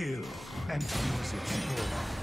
Kill and use its form.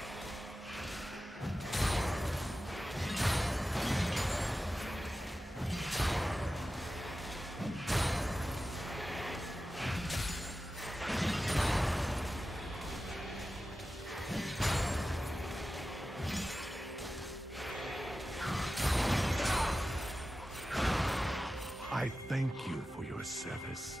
Service.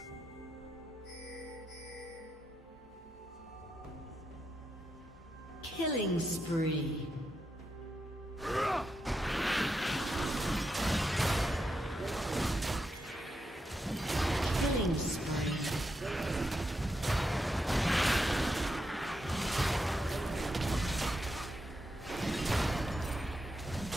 Killing spree.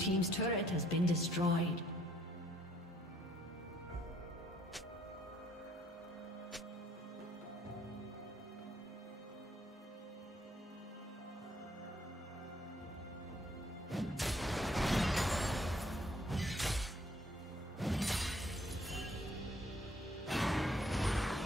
Team's turret has been destroyed.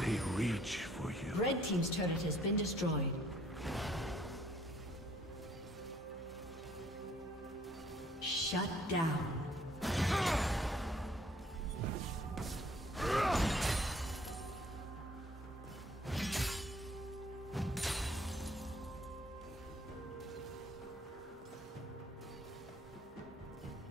They reach for you. Red team's turret has been destroyed.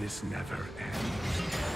This never ends.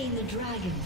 Slain the dragon.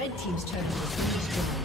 Red team's been destroyed.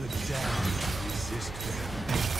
The damned resist them.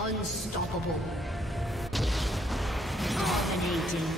Unstoppable. Dominating.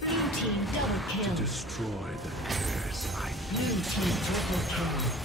Blue team double kill. To destroy the curse I Blue team triple kill.